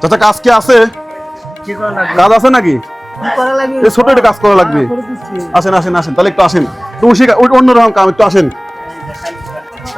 চাচা কাজ কি আছে? কাজ আছে নাকি? ছোট একটা কাজ করা লাগবে। আসেন আসেন আসেন তাহলে একটু আসেন। তুমি শিখা ওই অন্যরকম কাম একটু আসেন।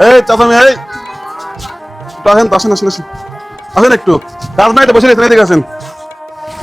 এই চাচা মেয়ে এই। একটু আসেন তো আসেন আসেন আসেন। আসেন একটু। কাজ নাই তো বসে গেছেন এদিকে আসেন।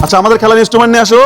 আচ্ছা আমাদের খেলার ইনস্ট্রুমেন্ট নিয়ে আসো।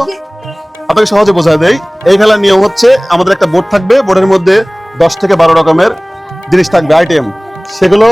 আপনাকে সহজে বোঝায় দেই। এই খেলার নিয়ম হচ্ছে আমাদের একটা বোর্ড থাকবে। বোর্ডের মধ্যে দশ থেকে বারো রকমের জিনিস থাকবে আইটেম সেগুলো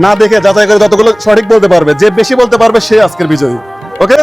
না দেখে যাচাই করে যতগুলো সঠিক বলতে পারবে, যে বেশি বলতে পারবে সে আজকের বিজয়ী, ওকে?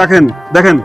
রাখেন, দেখেন।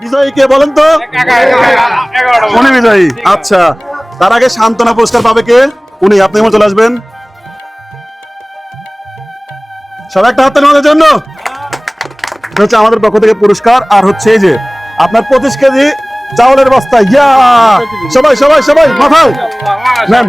বিজয়ী কে বলেন তো? উনি বিজয়ী। আচ্ছা তার আগে সান্ত্বনা পুরস্কার পাবে কে? উনি, আপনি এমন চলে আসবেন। সবাই একটা হাতে নেওয়ার জন্য? হচ্ছে আমাদের পক্ষ থেকে পুরস্কার, আর হচ্ছে এই যে আপনার পঁচিশ কেজি চাউলের বস্তা। ইয়া! সবাই সবাই সবাই, মাথায়। নেন।